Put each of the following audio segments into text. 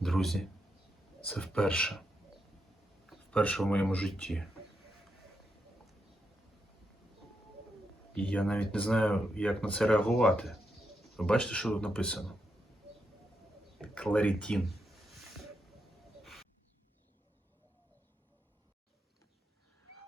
Друзі, це вперше. Вперше в моєму житті. І я навіть не знаю, як на це реагувати. Ви бачите, що тут написано? Кларітін.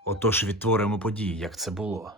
Отож відтворимо події, як це було.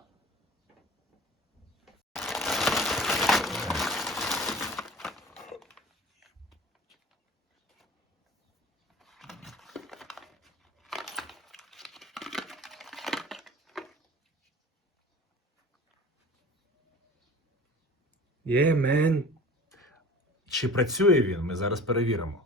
Yeah, man. Чи працює він, ми зараз перевіримо.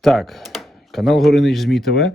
Так, канал Горинич ЗМІ ТВ.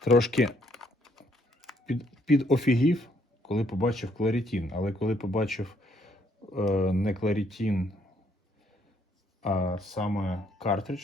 Трошки під, підофігів, коли побачив кларітін. Але коли побачив е, не кларітін, а саме картридж,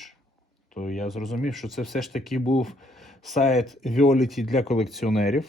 то я зрозумів, що це все ж таки був сайт Violet для колекціонерів.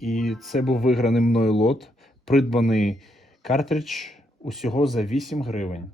І це був виграний мною лот, придбаний картридж усього за 8 гривень.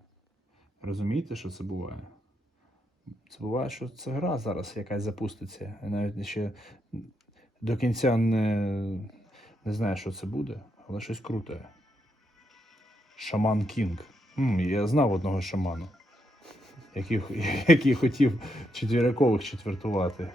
Розумієте, що це буває? Це буває, що це гра зараз якась запуститься. Я навіть ще до кінця не, не знаю, що це буде, але щось круте. Шаман Кінг. Я знав одного шамана, який, який хотів четвірякових четвертувати.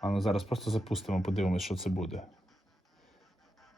А ну зараз просто запустимо, подивимось, що це буде.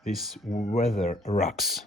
This weather rocks.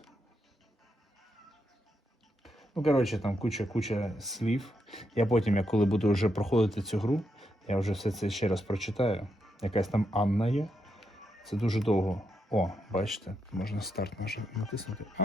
Ну, коротше, там куча куча слів. Я потім, я коли буду вже проходити цю гру, я вже все це ще раз прочитаю. Якась там Анна є. Це дуже довго. О, бачите, можна старт нажи- натиснути. А.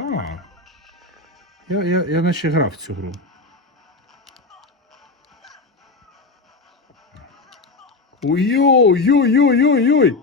Я, я, я наче грав в цю гру. Ой-ой-ой-ой-ой-ой!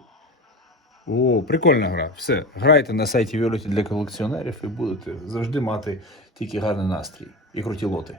О, прикольна гра. Все, грайте на сайті Violet для колекціонерів і будете завжди мати тільки гарний настрій і круті лоти.